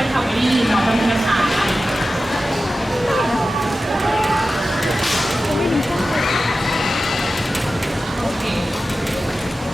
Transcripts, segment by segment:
ไปทำไอ้นี่เนาะเป็นกระถางโอเค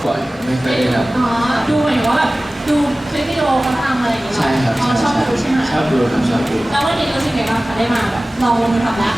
ก่อนไม่เคยได้รับอ๋อ ดูเหมือนว่าแบบดูคลิปวิดีโอเขาทำอะไรอย่างเงี้ยใช่ครับอ๋อชอบดูใช่ไหมชอบดูครับชอบดูแล้ววันนี้รู้สึกไงบ้างคะได้มาแบบลองลงมือทำแล้ว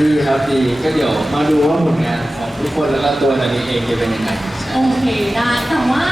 ดีครับดีก็เดี๋ยวมาดูว่าผลงานของทุกคนแล้วก็ตัวนันนี้เองจะเป็นยังไงใช่โอเคได้แต่ว่า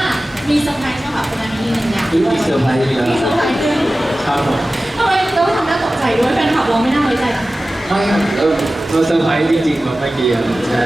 มีเซอร์ไพรส์สำหรับคนอันนี้หนึ่งอย่างมีเซอร์ไพรส์อีกแล้วมีเซอร์ไพรส์หนึ่ง ครับผมทำไมต้องทำหน้าตกใจด้วยแฟนคลับเราไม่น่าไว้ใจนะไม่ครับเออเราเซอร์ไพรส์จริงๆแบบเมื่อกี้ครับใช่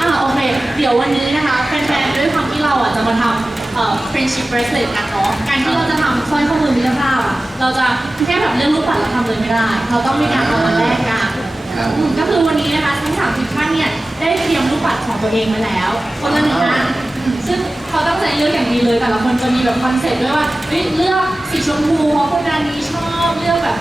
อ่าโอเค เดี๋ยววันนี้นะคะแฟนๆด้วยความที่เราอะจะมาทำเอ่อ friendship bracelet กันเนาะการที่เราจะทำสร้อยข้อมือมิตรภาพอะเราจะแค่แบบเรื่องรูปปัดเราทำเลยไม่ได้ เราต้องมีการเอามาแลกกันครับ อืมก็คือวันนี้นะคะทั้ง30ท่านเนี่ยได้เตรียมรูปปัดของตัวเองมาแล้วคนละหนึ่งอันอืม ซึ่งเขาตั้งใจเลือกอย่างดีเลยแต่ละคนจะมีแบบคอนเซ็ปต์ด้วยว่าเฮ้ยเลือกสีชมพูเพราะคนด้านนี้ชอบเลือกแบบ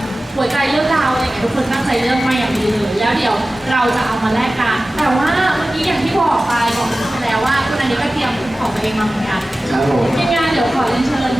หัวใจเลือกดาวอะไรอย่างเงี้ยทุกคนตั้งใจเลือกมาอย่างดีเลยแล้วเดี๋ยวเราจะเอามาแลกกันแต่ว่าเมื่อกี้อย่างที่บอกไปบอกไปแล้วว่าคุณอันนี้ก็เตรียมของตัวเองมาเหมือนกันครับผมทีมงานเดี๋ยวขอเรียนเชิญ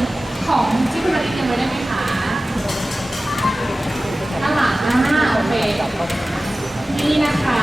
ของที่คุณอันนี้เตรียมไว้ได้ไหมคะด้านหลังอ่าโอเคนี่นะคะ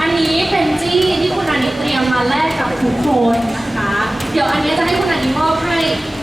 อันนี้เป็นจี้ที่คุณอานิเตรียมมาแลกกับทุกคนนะคะ เดี๋ยวอันนี้จะให้คุณอานิมอบให้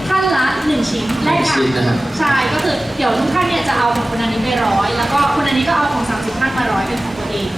ท่านละหนึ่งชิ้นแลกกัชิ้นนะครับ ใช่ก็คือเดี๋ยวทุกท่านเนี่ยจะเอาของคุณอานิไปร้อยแล้วก็คุณอานิก็เอาของ30ท่านมาร้อยเป็นของตัวเอง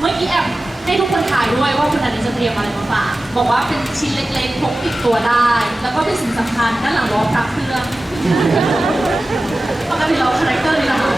เมื่อกี้แอบให้ทุกคนถ่ายด้วยว่าคุณอานิจะเตรียมอะไรมาฝากบอกว่าเป็นชิ้นเล็กๆพกติดตัวได้ แล้วก็เป็นสิ่งสำคัญด้านหลังล้อพระเครื่องปกติเราคาแรคเตอร์นี้นะคะ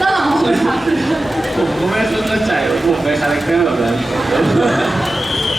ด้านหลังล้อพระเครื่อง ผมก็ไม่เข้าใจว่าผมเป็นคา แรคเตอร์แบบนั้น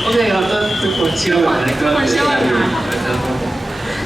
โอเคครับก็ทุกคนเชื่อแบบนั้นก็ทุกคนเชื่อแบบนั้น นะครับผม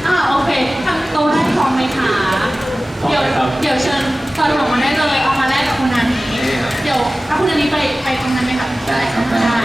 อ่าโอเคทางโต๊ะได้พร้อมไหมคะพร้อมเดี๋ยวครับ เดี๋ยวเชิญตอนออกมาได้เลยเอามาแลกกับคุณนันนี้นี่ครับเดี๋ยวถ้าคุณนันนี้ไปไปตรงนั้นไหมคะได้ครับได้ ได้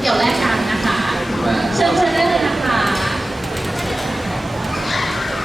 เดี๋ยวแลกกันนะคะมาเชิญเชิญได้เลยนะคะ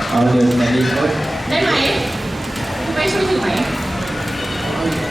เอาเดี๋ยวนันนี้เขาได้ไหมคุณไปช่วยถือไหม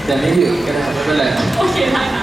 แต่ไม่ถึงก็ได้ไม่เป็นไรครับโอเคได้ค่ะ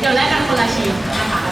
เดี๋ยวแลกกันคนละชิ้นนะคะ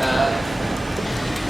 เอ่อ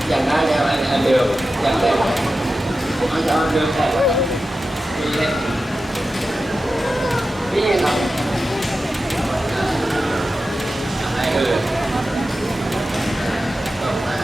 อยากได้แล้วอันอันเดิมอยากได้ไหมผมเอาจะเอาอันเดิมแทนมีเล่นนี่ครับอะไรเอ่ยดอกไม้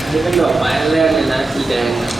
อันนี้เป็นดอกไม้อันแรกเลยนะสีแดงนะ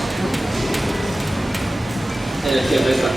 เดี๋ยวเก็บไว้ก่อน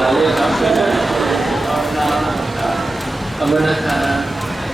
เราเรียกครับ ขอบคุณนะครับ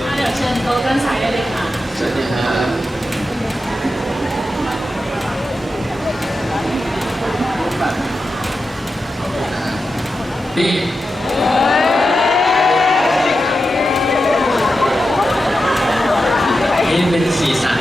อะเดี๋ยวเชิญโต๊ะด้านซ้ายได้เลยค่ะสวัสดีครับนี่นี่เป็นสีสัน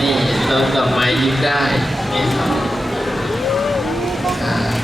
นี่เราดอกไม้ยิ้มได้ นี่ครับครับ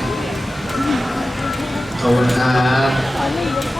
ขอบคุณครับ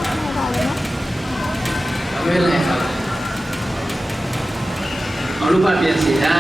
ไม่เป็นไรครับ เอารูปบัตรเปลี่ยนสีได้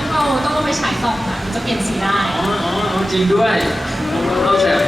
ต้องเอาต้องเอาไปฉายส่องค่ะมันจะเปลี่ยนสีได้ อ๋ออ๋อเอาจริงด้วยเราแสบ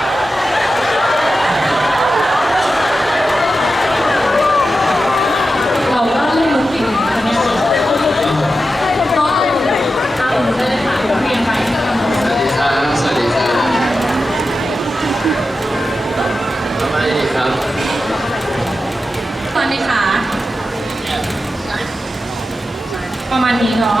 ประมาณนี้เนาะ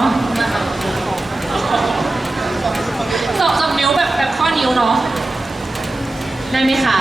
สองสองนิ้วแบบแบบข้อนิ้วเนาะได้ไหมคะ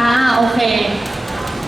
อ่าโอเค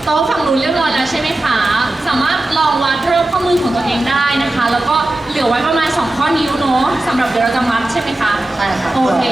โต๊ะฝั่งนู้นเรียบร้อยแล้วใช่ไหมคะโวัดเริ่มข้อมือของตัวเองได้นะคะ แล้วก็เหลือไว้ประมาณ2ข้อนิ้วเนาะสำหรับเดี๋ยวเราจะมัดใช่ไหมคะใช่ครับโอเค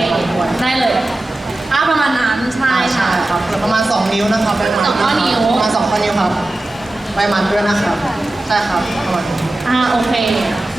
ได้เลยอ่าประมาณนั้นใช่ใช่ค่ะครับเหลือประมาณ 2 นิ้วนะครับไปมัดสองข้อนิ้วประมาณ2ข้อนิ้วครับไปมัดด้วยนะครับ ใช่ครับประมาณนี้อ่าโอเค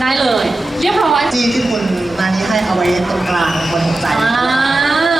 ได้เลย เรียบร้อยจี้ที่คุณนานี้ให้เอาไว้ตรงกลางบนหัวใจอ่า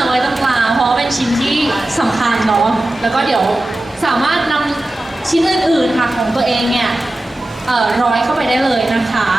ไว้ตรงกลางเพราะว่าเป็นชิ้นที่สำคัญเนาะแล้วก็เดี๋ยวสามารถนำชิ้นอื่นๆค่ะของตัวเองเนี่ยเอ่อร้อยเข้าไปได้เลยนะคะ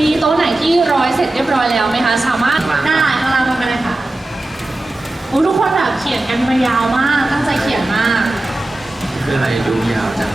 มีโต๊ะไหนที่ร้อยเสร็จเรียบร้อยแล้วไหมคะ สามารถได้ข้างล่างก็ได้ค่ะโอ้ทุกคนแบบเขียนกันมายาวมาก ตั้งใจเขียนมาก คืออะไรดูยาวจัง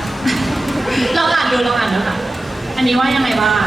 ลองอ่านดูลองอ่านดูค่ะ อันนี้ว่ายังไงบ้าง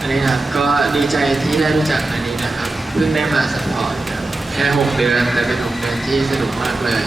อันนี้นะครับก็ดีใจที่ได้รู้จักอันนี้นะครับ เพิ่งได้มาสปอร์ตครับแค่6เดือนแต่เป็น6เดือนที่สนุกมากเลย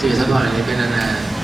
จีสปอร์ตอันนี้เป็นนานๆ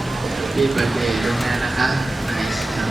มีเบิร์ดเดย์ด้วยนะนะคะนิสครับ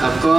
ครับก็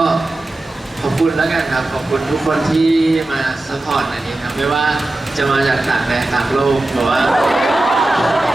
ขอบคุณแล้วกันครับ ขอบคุณทุกคนที่มาสปอร์ตอันนี้ครับ ไม่ว่าจะมาจากต่างแดนต่างโลกหรือว่า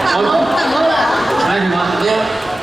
ต่างโลกต่างโลกเลยเหรอไม่ถึงว่าเนี่ย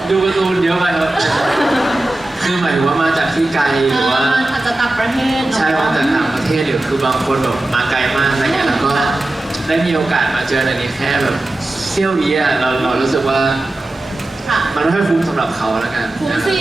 ดูการ์ตูนเยอะไปครับ คือหมายถึงว่ามาจากที่ไกลหรือว่าอาจจะต่างประเทศเนอะใช่มาจากต่างประเทศหรือคือบางคนแบบมาไกลมากอะไรเงี้ยแล้วก็ได้มีโอกาสมาเจออันนี้แค่แบบเซี่ยววิอะเราเรารู้สึกว่า ค่ะมันไม่ค่อยคุ้มสำหรับเขาแล้วกันคุ้มสิ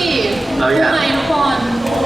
เราอยากคุ้มไหมทุกคนโอ้โห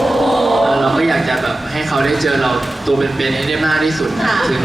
เออเราก็อยากจะแบบให้เขาได้เจอเราตัวเป็นๆให้ได้มากที่สุดนะค่ะถึง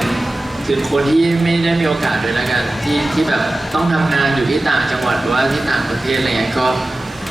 ถึงคนที่ไม่ได้มีโอกาสเลยแล้วกันที่ที่แบบต้องทำงานอยู่ที่ต่างจังหวัดหรือว่าที่ต่างประเทศอะไรเงี้ยก็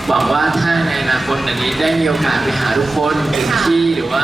หวังว่าถ้าในอนาคตอันนี้ได้มีโอกาสไปหาทุกคนถึงที่หรือว่า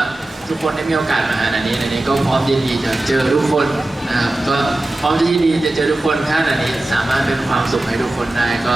ทุกคนได้มีโอกาสมาหาอันนี้อันนี้ก็พร้อมยินดีจะเจอทุกคนนะครับก็พร้อมจะยินดีจะเจอทุกคนถ้าอันนี้สามารถเป็นความสุขให้ทุกคนได้ก็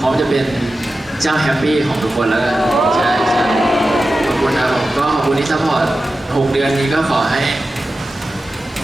พร้อมจะเป็นเจ้าแฮปปี้ของทุกคนแล้วกันใช่ใช่ขอบคุณครับผมก็ขอบคุณที่ซัพพอร์ต6เดือนนี้ก็ขอให้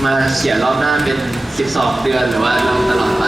มาเขียนรอบหน้าเป็น 12 เดือนหรือว่าเราตลอดไป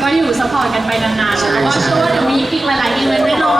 ก็อยู่สปอร์ตกันไปนานๆใช่แล้วก็เชื่อว่าเดี๋ยวมีอีกหลายๆอีเวนต์แน่นอน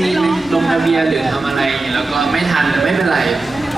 ที่ลงทะเบียนหรือทำอะไรอย่างเงี้ยแล้วก็ไม่ทันไม่เป็นไร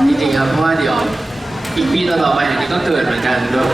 จริงๆครับเพราะว่าเดี๋ยวอีกปีต่อๆไปเนี่ยก็เกิดเหมือนกันด้วย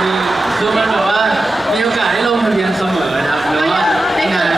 คือคือมันแบบว่ามีโอกาสได้ลงทะเบียนเสมอนะครับแล้วว่างาน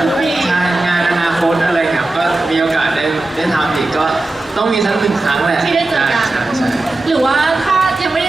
ใช่งานอนาคตอะไรครับก็มีโอกาสได้ได้ทำอีกก็ต้องมีสักหนึ่งครั้งแหละที่ได้เจอกันใช่ใช่หรือว่าถ้ายังไม่ได้เจ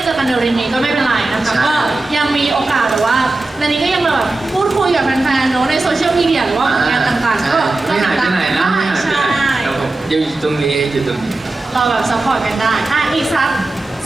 อกันเร็วๆนี้ก็ไม่เป็นไรนะคะใช่ก็ยังมีโอกาสหรือว่าในนี้ก็ยังแบบพูดคุยกับแฟนๆเนอะในโซเชียลมีเดียหรือว่าผลงานต่างๆ ก็ไม่หายไปไหนนะไม่หายไปใช่ไหนครับผมอยู่ตรงนี้อยู่ตรงนี้ เราแบบซัพพอร์ตกันได้อะอีกสัก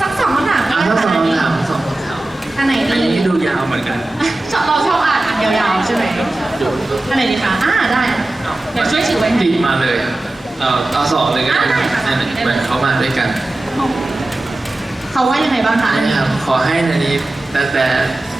สักสองคำถามก็อะได้ถ้าสองค่ะคำถามสองคำถามอันไหนอันดีนี้ดูยาวเหมือนกันชอบเราชอบอ่านอ่านยาวๆใช่ไหมเดี๋ยวอันไหนดีคะอ่าได้เดี๋ยวช่วยถือไว้ให้ ติดมาเลย เอาเอาสองเลยก็ได้อะได้ค่ะ นั่นเหมือนเขามาด้วยกัน เขาว่ายังไงบ้างคะอันนี้นะครับขอให้นันนี้แต่แต่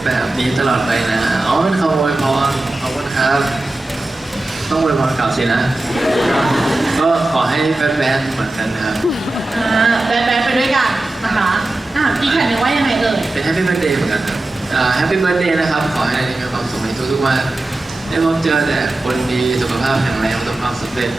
แบบนี้ตลอดไปนะอ๋อมันขโมยพรขอบคุณครับ ต้องอวยพรกลับสินะ ก็ขอให้แบนๆเหมือนกันนะครับอ่าแบนๆไปด้วยกันนะคะอะอีกแผ่นหนึ่งว่ายังไงเอ่ยเป็นแฮปปี้เบิร์ดเดย์เหมือนกันครับแฮปปี้เบิร์ดเดย์นะครับ ขอให้นันนี้มีความสุขในทุกๆวันได้พบเจอแต่คนดีสุขภาพแข็งแรงประสบความสำเร็จ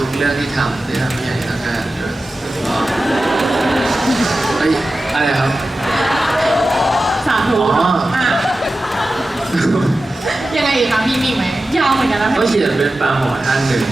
ทุกๆเรื่องที่ทำได้ทำให้ใหญ่ทั้งการด้วยแล้วก็เฮ้ย อะไรครับ สาธุอ๋ออะยังไงอีกคะพี่มีอีกไหมยาวเหมือนกันนะก็เขียนเป็นปลาหมอท่านหนึ่ง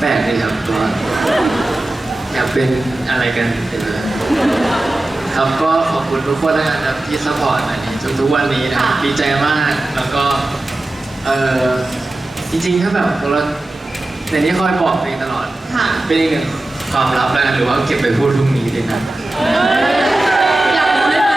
แปลกเลยครับตัวอยากเป็นอะไรกันเห็นไหมครับก็ขอบคุณทุกคนแล้วกันครับที่ซัพพอร์ตอันนี้จนทุกวันนี้นะครับดีใจมากแล้วก็เออจริงๆถ้าแบบเราในนี้คอยบอกเองตลอด ค่ะ เป็นอีกหนึ่ง ความลับแล้วกันหรือว่าเก็บไปพูดพรุ่งนี้ดีนะอยากรู้ได้ไหม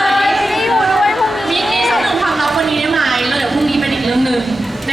ไม่รู้ด้วยพรุ่งนี้มีสักหนึ่งความลับวันนี้ได้ไหมแล้วเดี๋ยวพรุ่งนี้เป็นอีกเรื่องหนึ่ง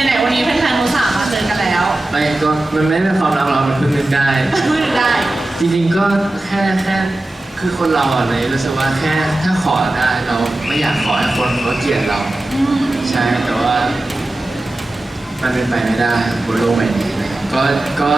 ไหนๆวันนี้แฟนๆเขาสามมาเจอกันแล้วไม่ก็มันไม่เป็นความลับเรามันเพิ่งนึกได้ พูดได้ จริงๆก็แค่แค่คือคนเราอะเลยรู้สึกว่าแค่ถ้าขอได้เราไม่อยากขอให้คนเขาเกลียดเรา อืมใช่แต่ว่า มันเป็นไปไม่ได้บนโลกใบนี้นะครับก็ก็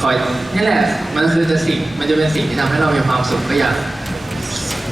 คอยนี่แหละ มันคือจะสิ่งมันจะเป็นสิ่งที่ทำให้เรามีความสุขก็อยาก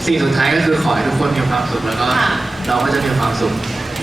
สิ่งสุดท้ายก็คือขอให้ทุกคนมีความสุขแล้วก็ ค่ะ เราก็จะมีความสุข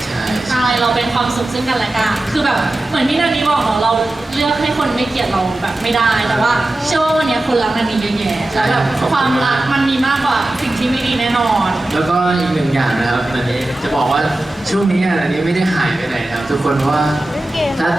ใช่ใช่เราเป็นความสุขซึ่งกันและกัน คือแบบเหมือนที่นานี้บอกเนาะเราเลือกให้คนไม่เกลียดเราแบบไม่ได้ แต่ว่าเชื่อว่าวันนี้คนรักนันนี้เยอะแยะแล้วแบบความรักมันมีมากกว่าสิ่งที่ไม่ดีแน่นอน แล้วก็อีกหนึ่งอย่างนะครับอันนี้จะบอกว่าช่วงนี้อันนี้ไม่ได้หายไปไหนนะครับ ทุกคนเพราะว่า ถ้า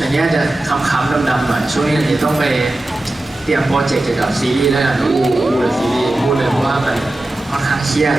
อันนี้จะค้ำๆดำๆหน่อยช่วงนี้อันนี้ต้องไปเตรียมโปรเจกต์เกี่ยวกับซีรีส์แล้วกันอู้อู้เลยซีรีส์พูดเลยเพราะว่ามันค่อนข้างเครียด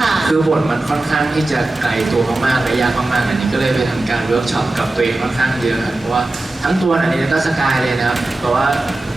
ค่ะคือบทมันค่อนข้างที่จะไกลตัวมากๆและยากมากๆอันนี้ก็เลยไปทำการเวิร์กช็อปกับตัวเองค่อนข้างเยอะครับเพราะว่าทั้งตัวอันนี้แล้วก็สกายเลยนะครับเพราะว่า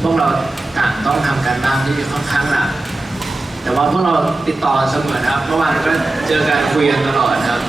พวกเราต่างต้องทำการบ้านที่ค่อนข้างหนัก แต่ว่าพวกเราติดต่อเสมอนะครับเมื่อวานก็เจอกันคุยกันตลอดนะครับ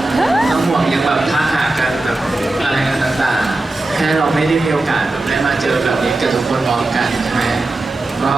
ทั้งห่วงยังแบบทัก เราไม่ได้มีโอกาสแบบได้มาเจอแบบนี้กับทุกคนพร้อมกันใช่ไหมก็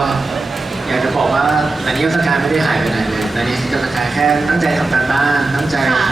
อยากจะบอกว่านันนี้กับสกายไม่ได้หายไปไหนเลยนันนี้กับสกายแค่ตั้งใจทำการบ้านตั้งใจค่ะ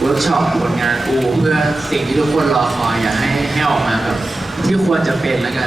เวิร์กช็อปผลงานอูเพื่อสิ่งที่ทุกคนรอคอยอยากให้ให้ออกมาแบบที่ควรจะเป็นแล้วกัน